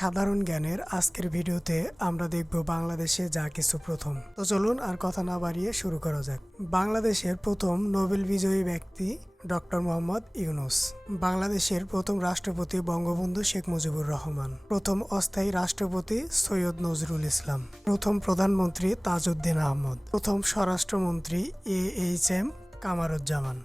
সাধারণ জ্ঞানের আজকের ভিডিওতে আমরা দেখব বাংলাদেশে যা কিছু প্রথম। তো চলুন আর কথা না বাড়িয়ে শুরু করা যাক। বাংলাদেশের প্রথম নোবেল বিজয়ী ব্যক্তি ডক্টর মোহাম্মদ ইউনুস। বাংলাদেশের প্রথম রাষ্ট্রপতি বঙ্গবন্ধু শেখ মুজিবুর রহমান। প্রথম অস্থায়ী রাষ্ট্রপতি সৈয়দ নজরুল ইসলাম। প্রথম প্রধানমন্ত্রী তাজউদ্দিন আহমদ। প্রথম স্বরাষ্ট্রমন্ত্রী এ এইচ এম কামারুজ্জামান।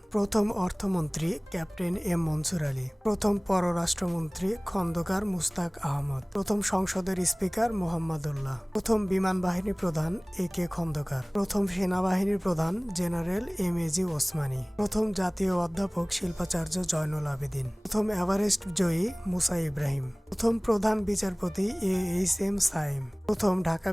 প্রথম অর্থমন্ত্রী ক্যাপ্টেন এম মনসুর আলী। প্রথম পররাষ্ট্রমন্ত্রী খন্দকার মুস্তাক আহমদ। প্রথম সংসদের স্পিকার মোহাম্মদুল্লাহ। প্রথম বিমান বাহিনী প্রধান এ কে খন্দকার। প্রথম সেনাবাহিনীর প্রধান general M A G Osmani. প্রথম জাতীয় অধ্যাপক শিল্পাচার্য জয়নুল আবেদিন। প্রথম এভারেস্ট জয়ী মুসা ইব্রাহিম। প্রথম প্রধান বিচারপতি এ এইচ এম সাইম প্রথম ঢাকা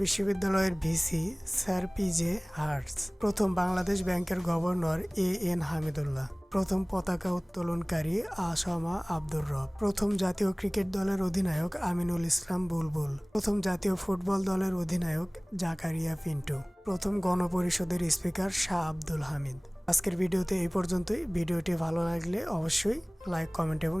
বিশ্ববিদ্যালয়ের VC sir P J Hartog, প্রথম বাংলাদেশ ব্যাংকের গভর্নর এ এন হামিদুল্লাহ, প্রথম পতাকা উত্তোলনকারী আসামা আব্দুর রব, প্রথম জাতীয় ক্রিকেট দলের অধিনায়ক আমিনুল ইসলাম বুলবুল, প্রথম জাতীয় ফুটবল দলের অধিনায়ক জাকারিয়া পিন্টু, প্রথম গণপরিষদের স্পিকার শাহ আব্দুল হামিদ। আজকের ভিডিওতে এই পর্যন্তই। ভিডিওটি ভালো লাগলে অবশ্যই লাইক, কমেন্ট এবং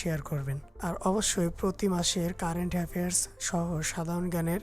শেয়ার করবেন। আর অবশ্যই প্রতি মাসের কারেন্ট অ্যাফেয়ার্স সহ সাধারণ জ্ঞানের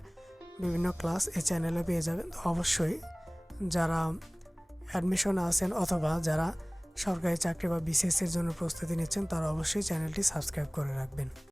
বিভিন্ন ক্লাস এই চ্যানেলে পেয়ে যাবেন। অবশ্যই যারা অ্যাডমিশন আছেন অথবা যারা সরকারি চাকরি বা বিসিএসির জন্য প্রস্তুতি নিচ্ছেন, তারা অবশ্যই চ্যানেলটি সাবস্ক্রাইব করে রাখবেন।